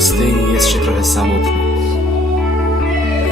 pustyni jest się trochę samotny.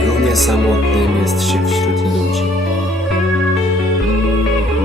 Równie samotnym jest się wśród ludzi.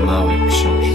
Mały książę.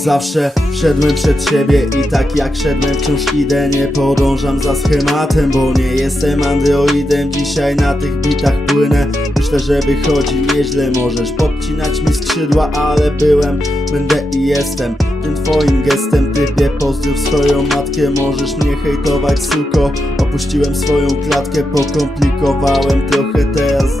Zawsze szedłem przed siebie i tak jak szedłem wciąż idę Nie podążam za schematem, bo nie jestem androidem Dzisiaj na tych bitach płynę Myślę, że wychodzi nieźle Możesz podcinać mi skrzydła, ale byłem Będę i jestem tym twoim gestem Typie pozdrów swoją matkę Możesz mnie hejtować, suko. Opuściłem swoją klatkę, pokomplikowałem trochę Teraz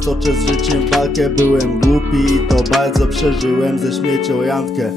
toczę z życiem walkę. Byłem głupi i to bardzo przeżyłem ze śmiecią Jankę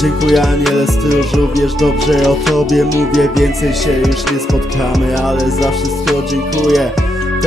Dziękuję aniele stróżu, wiesz dobrze o tobie. Mówię Więcej się już nie spotkamy, ale za wszystko dziękuję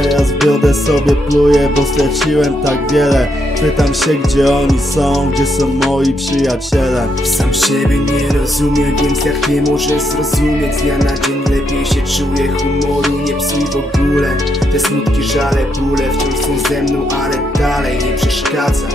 Teraz w brodę sobie pluję, bo straciłem tak wiele. Pytam się gdzie oni są, gdzie są moi przyjaciele. Sam siebie nie rozumiem, więc jak ty możesz zrozumieć? Z dnia na dzień lepiej się czuję, humoru nie psuj w ogóle. Te smutki, żale, bóle wciąż są ze mną, ale dalej nie przeszkadzaj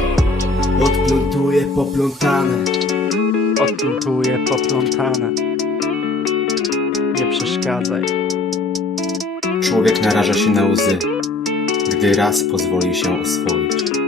Odplątuję poplątane. Odplątuję poplątane. Nie przeszkadzaj Człowiek naraża się na łzy, gdy raz pozwoli się oswoić.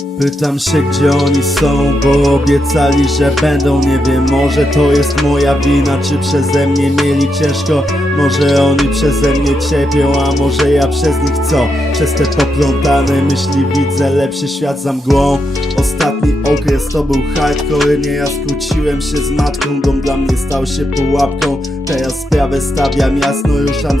Pytam się gdzie oni są, bo obiecali, że będą. Nie wiem, może to jest moja wina, czy przeze mnie mieli ciężko. Może oni przeze mnie cierpią, a może ja przez nich co? Przez te poplątane myśli widzę lepszy świat za mgłą. Ostatni okres to był hardcore, nie ja skłóciłem się z matką. Dom dla mnie stał się pułapką, teraz sprawę stawiam jasno Ruszam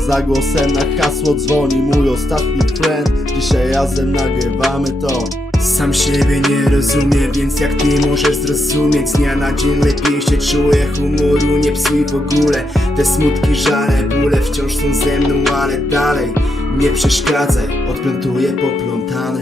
za głosem, na hasło dzwoni mój ostatni friend. Dzisiaj razem nagrywamy to Sam siebie nie rozumiem, więc jak ty możesz zrozumieć? Z dnia na dzień lepiej się czuję, humoru nie psuj w ogóle. Te smutki, żale, bóle wciąż są ze mną, ale dalej Nie przeszkadzaj, odplątuję poplątane.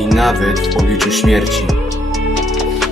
I nawet w obliczu śmierci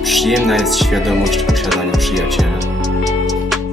przyjemna jest świadomość posiadania przyjaciela.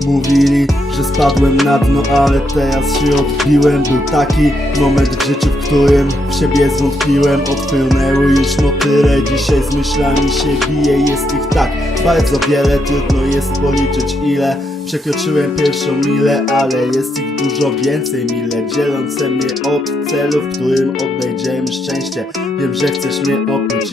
Mówili, że spadłem na dno, ale teraz się odbiłem. Był taki moment w życiu, w którym w siebie zwątpiłem. Odpłynęły już motyle, dzisiaj z myślami się biję Jest ich tak bardzo wiele, trudno jest policzyć ile. Przekroczyłem pierwszą milę, ale jest ich dużo więcej. Mile dzielące mnie od celu, w którym odnajdziemy szczęście. Wiem, że chcesz mnie oprócz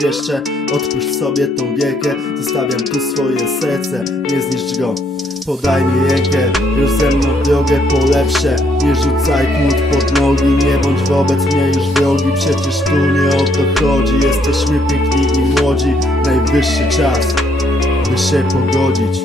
jeszcze. Odpuść sobie tą gierkę Zostawiam tu swoje serce, nie zniszcz go Podaj mi rękę, już ze mną drogę po lepsze. Nie rzucaj kłód pod nogi, nie bądź wobec mnie już wrogi Przecież tu nie o to chodzi, jesteśmy piękni i młodzi. Najwyższy czas, by się pogodzić.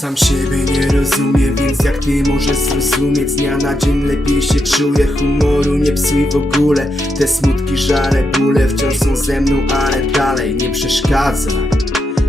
Sam siebie nie rozumiem, więc jak ty możesz zrozumieć? Z dnia na dzień lepiej się czuję, humoru nie psuj w ogóle. Te smutki, żale, bóle wciąż są ze mną, ale dalej nie przeszkadzaj.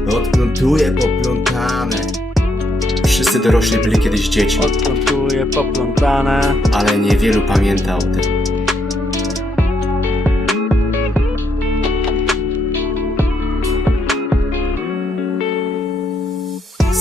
Odplątuję poplątane Wszyscy dorośli byli kiedyś dziećmi, Odplątuję poplątane. Ale niewielu pamięta o tym.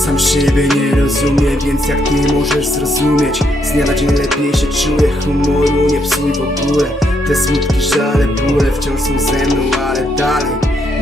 Sam siebie nie rozumiem, więc jak ty możesz zrozumieć? Z dnia na dzień lepiej się czuję, humoru nie psuj w ogóle. Te smutki, żale, bóle wciąż są ze mną, ale dalej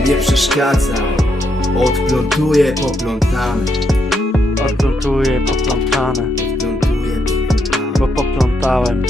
nie poplątane Odplątuję poplątane Odplątuję poplątane. Bo poplątałem